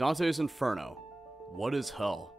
Dante's Inferno. What is hell?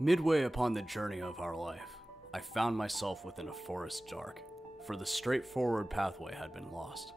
Midway upon the journey of our life, I found myself within a forest dark, for the straightforward pathway had been lost.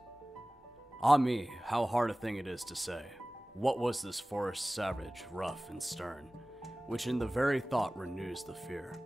Ah me, how hard a thing it is to say. What was this forest savage, rough, and stern, which in the very thought renews the fear?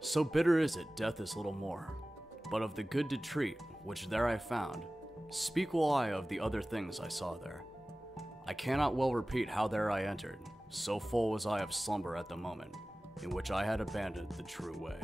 So bitter is it, death is little more, but of the good to treat, which there I found, speak will I of the other things I saw there. I cannot well repeat how there I entered, so full was I of slumber at the moment, in which I had abandoned the true way.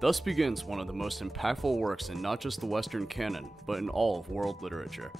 Thus begins one of the most impactful works in not just the Western canon, but in all of world literature.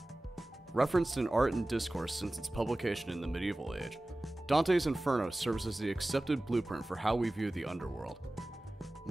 Referenced in art and discourse since its publication in the medieval age, Dante's Inferno serves as the accepted blueprint for how we view the underworld.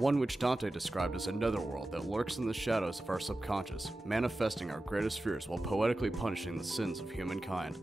One which Dante described as a netherworld that lurks in the shadows of our subconscious, manifesting our greatest fears while poetically punishing the sins of humankind.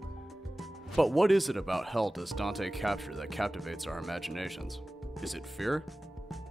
But what is it about hell does Dante capture that captivates our imaginations? Is it fear?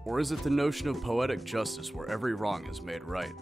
Or is it the notion of poetic justice where every wrong is made right?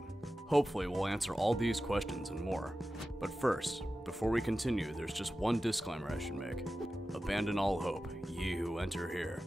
Hopefully, we'll answer all these questions and more. But first, before we continue, there's just one disclaimer I should make. Abandon all hope, ye who enter here.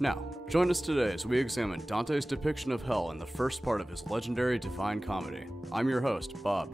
Now, join us today as we examine Dante's depiction of hell in the first part of his legendary Divine Comedy. I'm your host, Bob.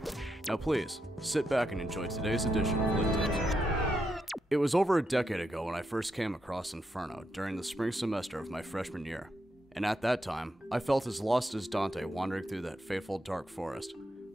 Now please, sit back and enjoy today's edition of Lit Tips. It was over a decade ago when I first came across Inferno during the spring semester of my freshman year, and at that time, I felt as lost as Dante wandering through that fateful dark forest.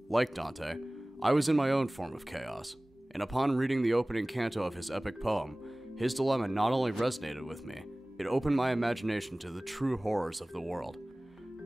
Like Dante, I was in my own form of chaos, and upon reading the opening canto of his epic poem, his dilemma not only resonated with me, it opened my imagination to the true horrors of the world.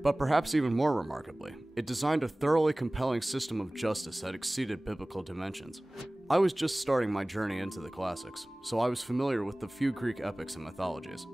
But perhaps even more remarkably, it designed a thoroughly compelling system of justice that exceeded biblical dimensions. I was just starting my journey into the classics, so I was familiar with the few Greek epics and mythologies.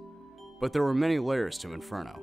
But there were many layers to Inferno.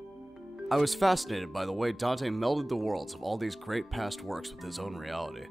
I was fascinated by the way Dante melded the worlds of all these great past works with his own reality.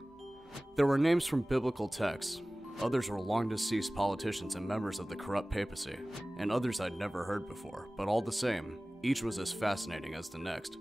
There were names from biblical texts, Others were long deceased politicians and members of the corrupt papacy, and others I'd never heard before, but all the same, each was as fascinating as the next.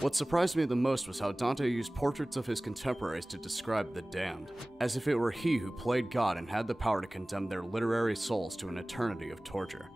What surprised me the most was how Dante used portraits of his contemporaries to describe the damned, as if it were he who played God and had the power to condemn their literary souls to an eternity of torture.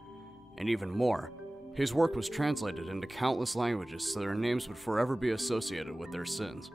And even more, his work was translated into countless languages so their names would forever be associated with their sins.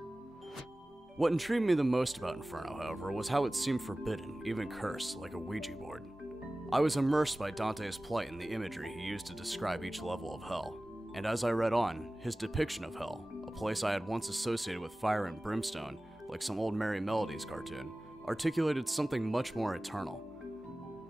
What intrigued me the most about Inferno, however, was how it seemed forbidden, even cursed, like a Ouija board. I was immersed by Dante's plight and the imagery he used to describe each level of hell, and as I read on, his depiction of hell, a place I had once associated with fire and brimstone, like some old Merrie Melodies cartoon, articulated something much more eternal.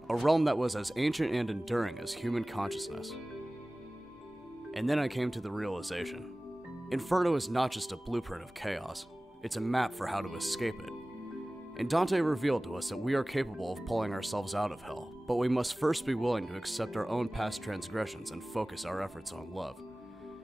A realm that was as ancient and enduring as human consciousness. And then I came to the realization Inferno is not just a blueprint of chaos, it's a map for how to escape it. And Dante revealed to us that we are capable of pulling ourselves out of hell, but we must first be willing to accept our own past transgressions and focus our efforts on love.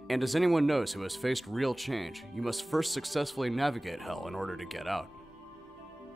And as anyone knows who has faced real change, you must first successfully navigate hell in order to get out.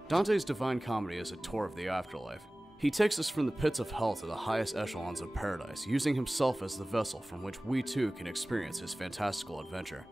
Dante's Divine Comedy is a tour of the afterlife. He takes us from the pits of hell to the highest echelons of paradise, using himself as the vessel from which we too can experience his fantastical adventure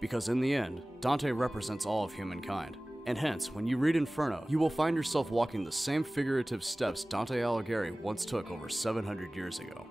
because in the end, Dante represents all of humankind. And hence, when you read Inferno, you will find yourself walking the same figurative steps Dante Alighieri once took over 700 years ago.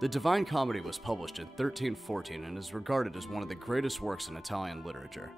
The Divine Comedy was published in 1314 and is regarded as one of the greatest works in Italian literature.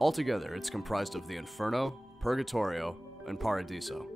Altogether, it's comprised of the Inferno, Purgatorio, and Paradiso,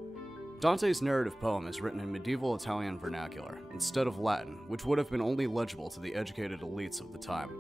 Dante's narrative poem is written in medieval Italian vernacular, instead of Latin, which would have been only legible to the educated elites of the time.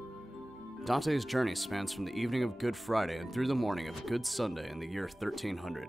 Dante's journey spans from the evening of Good Friday and through the morning of Good Sunday in the year 1300.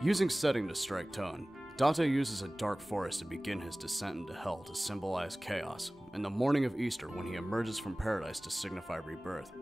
Using setting to strike tone, Dante uses a dark forest to begin his descent into hell to symbolize chaos, and the morning of Easter when he emerges from paradise to signify rebirth.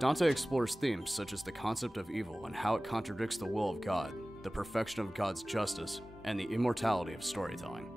Dante explores themes such as the concept of evil and how it contradicts the will of God, the perfection of God's justice, and the immortality of storytelling.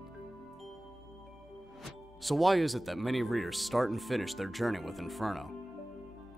So, why is it that many readers start and finish their journey with Inferno?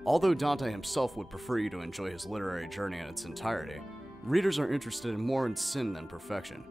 Although Dante himself would prefer you to enjoy his literary journey in its entirety, readers are interested in more in sin than perfection.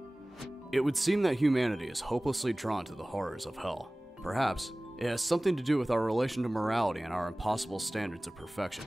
It would seem that humanity is hopelessly drawn to the horrors of hell. Perhaps, it has something to do with our relation to morality and our impossible standards of perfection.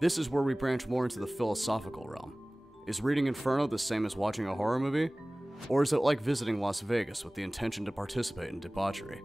This is where we branch more into the philosophical realm. Is reading Inferno the same as watching a horror movie? Or is it like visiting Las Vegas with the intention to participate in debauchery?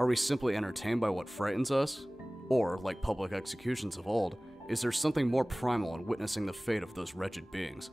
Are we simply entertained by what frightens us? Or, like public executions of old, is there something more primal in witnessing the fate of those wretched beings?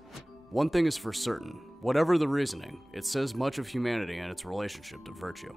One thing is for certain whatever the reasoning, it says much of humanity and its relationship to virtue.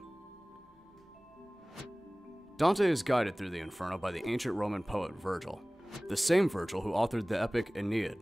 Dante is guided through the Inferno by the ancient Roman poet Virgil, the same Virgil who authored the epic Aeneid.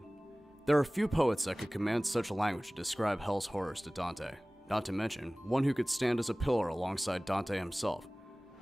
There are few poets that could command such language to describe hell's horrors to Dante, not to mention one who could stand as a pillar alongside Dante himself.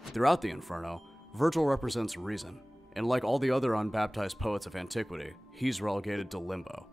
Throughout the Inferno, Virgil represents reason, and like all the other unbaptized poets of antiquity, he's relegated to limbo.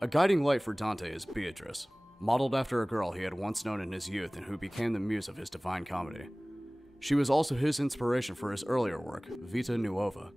A guiding light for Dante is Beatrice, modeled after a girl he had once known in his youth and who became the muse of his divine comedy. She was also his inspiration for his earlier work, Vita Nuova.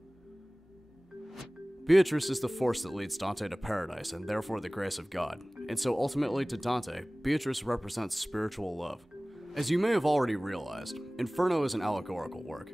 Beatrice is the force that leads Dante to paradise and therefore the grace of God, and so ultimately to Dante, Beatrice represents spiritual love. As you may have already realized, Inferno is an allegorical work.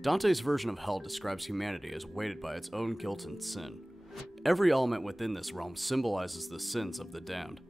Dante's version of hell describes humanity as weighted by its own guilt and sin. Every element within this realm symbolizes the sins of the damned.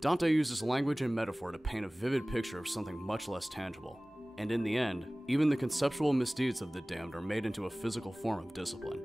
Dante uses language and metaphor to paint a vivid picture of something much less tangible, and in the end, even the conceptual misdeeds of the damned are made into a physical form of discipline.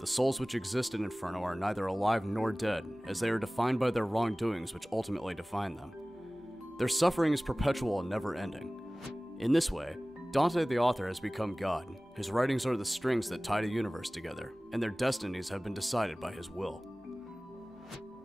The souls which exist in Inferno are neither alive nor dead, as they are defined by their wrongdoings which ultimately define them. Their suffering is perpetual and never ending. In this way, Dante the author has become God. His writings are the strings that tie the universe together, and their destinies have been decided by his will.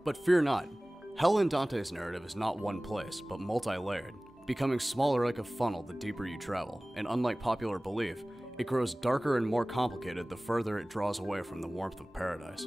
But fear not, hell in Dante's narrative is not one place, but multi layered, becoming smaller like a funnel the deeper you travel, and unlike popular belief, it grows darker and more complicated the further it draws away from the warmth of paradise.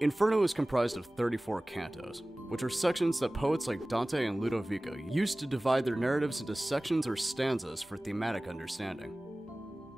Inferno is comprised of 34 cantos, which are sections that poets like Dante and Ludovico used to divide their narratives into sections or stanzas for thematic understanding.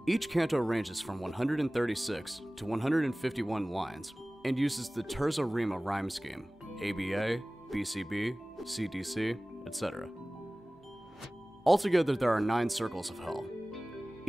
Each canto ranges from 136 to 151 lines and uses the terza rima rhyme scheme, ABA, BCB, CDC, etc. Altogether, there are nine circles of hell.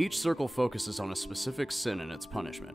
Each circle focuses on a specific sin and its punishment.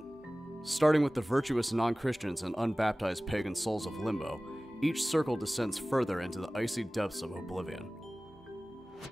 Starting with the virtuous non Christians and unbaptized pagan souls of limbo, each circle descends further into the icy depths of oblivion.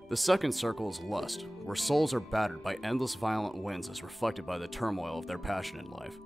The second circle is lust, where souls are battered by endless violent winds as reflected by the turmoil of their passion in life.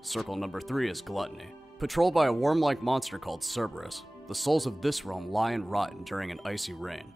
Circle number three is gluttony, patrolled by a worm like monster called Cerberus, the souls of this realm lie and rot during an icy rain.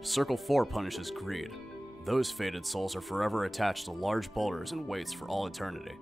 Circle 4 punishes greed. Those fated souls are forever attached to large boulders and waits for all eternity.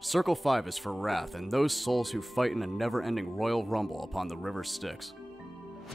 Circle 5 is for wrath and those souls who fight in a never ending royal rumble upon the river Styx.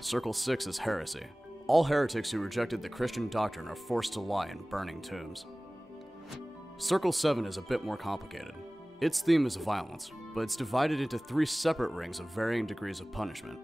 Circle 6 is heresy. All heretics who rejected the Christian doctrine are forced to lie in burning tombs. Circle 7 is a bit more complicated. Its theme is violence, but it's divided into three separate rings of varying degrees of punishment.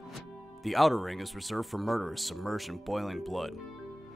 The outer ring is reserved for murderers submerged in boiling blood.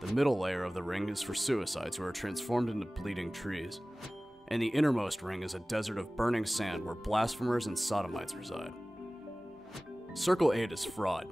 The middle layer of the ring is for suicides who are transformed into bleeding trees. And the innermost ring is a desert of burning sand where blasphemers and sodomites reside. Circle 8 is fraud.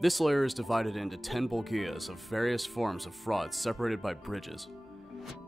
This layer is divided into 10 bolgias of various forms of fraud separated by bridges.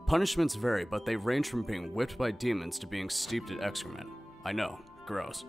Punishments vary, but they range from being whipped by demons to being steeped in excrement. I know, gross.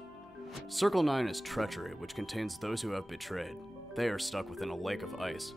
Circle 9 is treachery, which contains those who have betrayed. They are stuck within a lake of ice.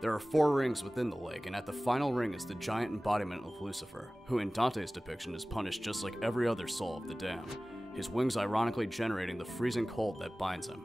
There are four rings within the lake, and at the final ring is the giant embodiment of Lucifer, who in Dante's depiction is punished just like every other soul of the damned, his wings ironically generating the freezing cold that binds him.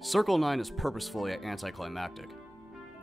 Circle 9 is purposefully anticlimactic.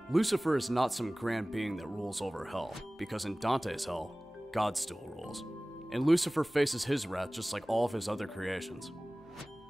Lucifer is not some grand being that rules over hell, because in Dante's hell, God still rules. And Lucifer faces his wrath just like all of his other creations.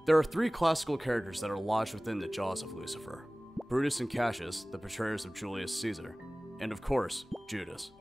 There are three classical characters that are lodged within the jaws of Lucifer Brutus and Cassius, the betrayers of Julius Caesar, and of course, Judas.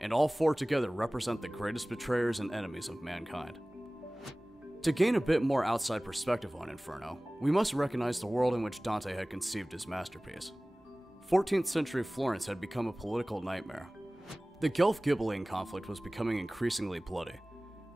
And all four together represent the greatest betrayers and enemies of mankind. To gain a bit more outside perspective on Inferno, we must recognize the world in which Dante had conceived his masterpiece. 14th century Florence had become a political nightmare. The Guelph Ghibelline conflict was becoming increasingly bloody.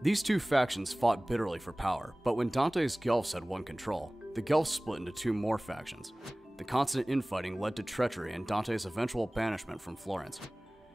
These two factions fought bitterly for power, but when Dante's Guelphs had won control, the Guelphs split into two more factions. The constant infighting led to treachery and Dante's eventual banishment from Florence.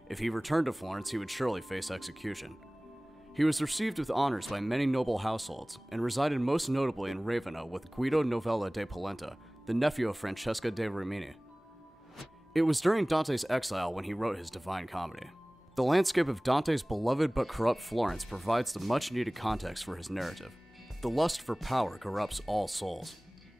If he returned to Florence, he would surely face execution. He was received with honors by many noble households and resided most notably in Ravenna with Guido Novella de Polenta, the nephew of Francesca de Rimini. It was during Dante's exile when he wrote his Divine Comedy. The landscape of Dante's beloved but corrupt Florence provides the much needed context for his narrative. The lust for power corrupts all souls.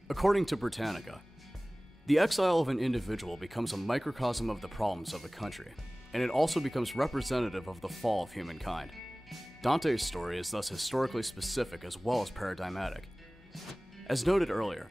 According to Britannica, the exile of an individual becomes a microcosm of the problems of a country, and it also becomes representative of the fall of humankind. Dante's story is thus historically specific as well as paradigmatic. As noted earlier,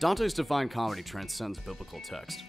Dante's Divine Comedy transcends biblical text.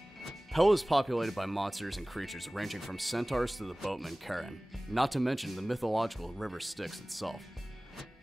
Hell is populated by monsters and creatures ranging from centaurs to the boatman Charon, not to mention the mythological river Styx itself.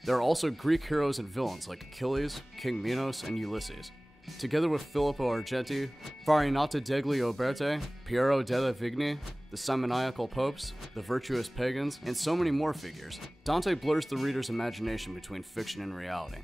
There are also Greek heroes and villains like Achilles, King Minos, and Ulysses, together with Filippo Argenti, Farinata degli Oberti, Piero della Vigni, the simoniacal popes, the virtuous pagans, and so many more figures. Dante blurs the reader's imagination between fiction and reality.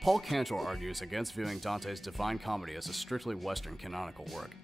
Paul Cantor argues against viewing Dante's Divine Comedy as a strictly Western canonical work.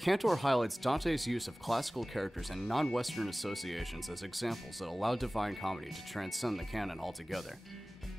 Cantor highlights Dante's use of classical characters and non Western associations as examples that allow Divine Comedy to transcend the canon altogether.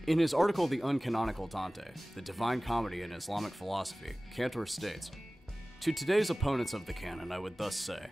In his article, The Uncanonical Dante The Divine Comedy in Islamic Philosophy, Cantor states To today's opponents of the canon, I would thus say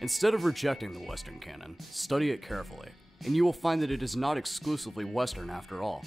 instead of rejecting the Western canon, study it carefully, and you will find that it is not exclusively Western after all.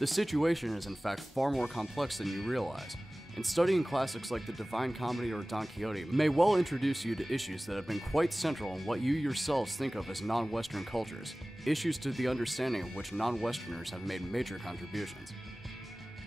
The situation is in fact far more complex than you realize, and studying classics like the Divine Comedy or Don Quixote may well introduce you to issues that have been quite central in what you yourselves think of as non Western cultures, issues to the understanding of which non Westerners have made major contributions.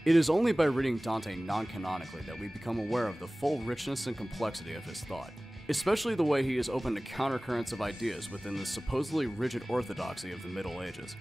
It is only by reading Dante non canonically that we become aware of the full richness and complexity of his thought, especially the way he is open to countercurrents of ideas within the supposedly rigid orthodoxy of the Middle Ages.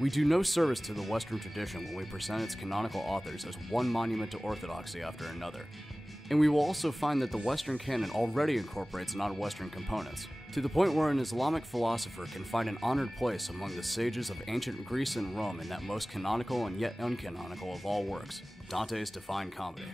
We do no service to the Western tradition when we present its canonical authors as one monument to orthodoxy after another. And we will also find that the Western canon already incorporates non Western components, to the point where an Islamic philosopher can find an honored place among the sages of ancient Greece and Rome in that most canonical and yet uncanonical of all works, Dante's Divine Comedy.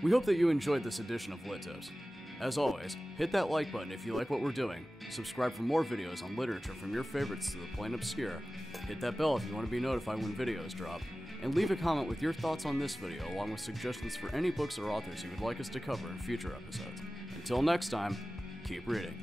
We hope that you enjoyed this edition of Lit Tips. As always, hit that like button if you like what we're doing, subscribe for more videos on literature from your favorites to the plain obscure, hit that bell if you want to be notified when videos drop, and leave a comment with your thoughts on this video along with suggestions for any books or authors you would like us to cover in future episodes. Until next time, keep reading.